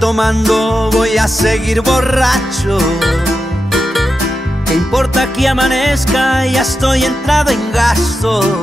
tomando, voy a seguir borracho. ¿Qué importa que amanezca? Ya estoy entrado en gasto.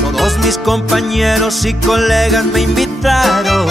Todos mis compañeros y colegas me invitaron.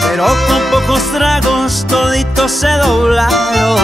Pero con pocos tragos toditos se doblaron.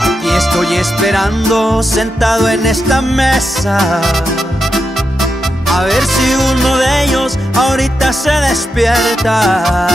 Aquí estoy esperando sentado en esta mesa. A ver si uno de ellos ahorita se despierta.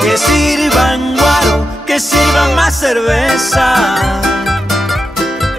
Que sirvan guaro, que sirvan más cerveza.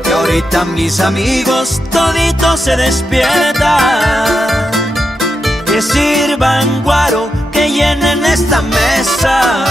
Que ahorita mis amigos toditos se despiertan. Que sirvan guaro, que llenen esta mesa.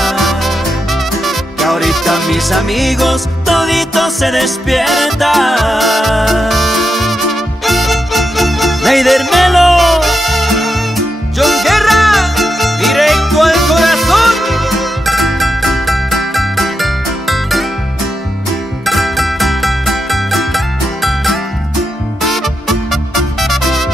Que ahorita mis amigos toditos se despiertan. Leider Melo, John Guerra, directo al corazón.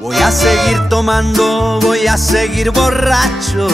Voy a seguir tomando, voy a seguir borracho.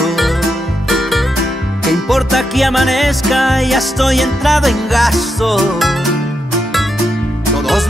¿Qué importa que amanezca? Ya estoy entrado en gasto.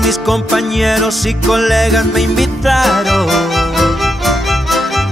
Mis compañeros y colegas me invitaron.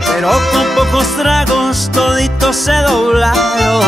Pero con pocos tragos toditos se doblaron.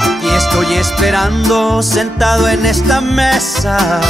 Aquí estoy esperando sentado en esta mesa.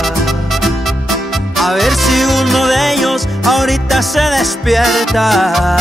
A ver si uno de ellos ahorita se despierta.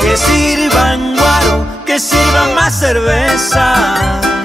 Que sirvan guaro, que sirvan más cerveza.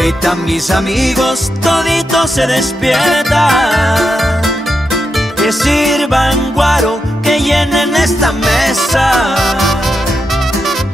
Ahorita mis amigos toditos se despiertan. Que sirvan guaro, que llenen esta mesa.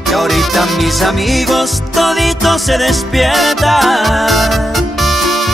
Que ahorita mis amigos toditos se despiertan.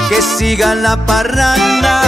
Que sigan la parranda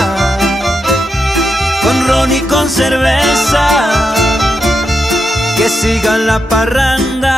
con ron y con cerveza. Que sigan la parranda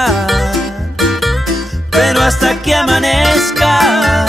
hasta que amanezca,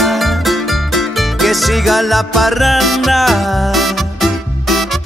que siga la parranda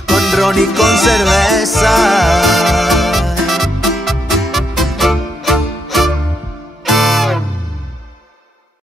con ron y con cerveza.